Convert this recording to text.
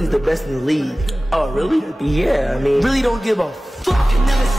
Philly's the best in the league. Oh, really? Yeah, I mean, really don't give a fuck.